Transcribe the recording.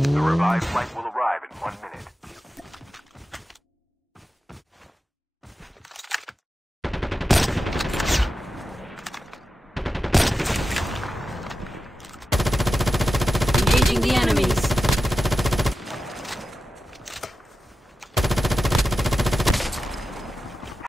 The revived flight will